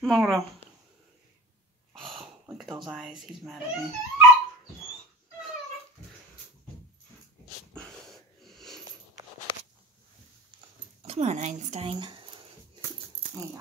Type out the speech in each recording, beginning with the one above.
Moto. Oh, look at those eyes. He's mad at me. Come on, Einstein. There you go.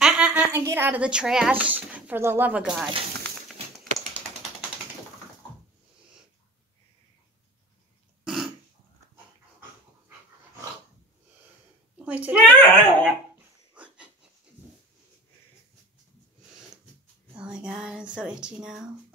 Uh, uh, uh, get out of the trash, for the love of God. Wait till Oh my god, I'm so itchy now.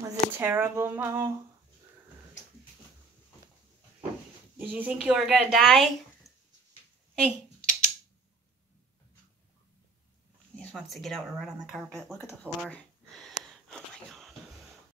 Was it terrible, Mo? Did you think you were gonna die? Hey. He just wants to get out and run on the carpet. Look at the floor.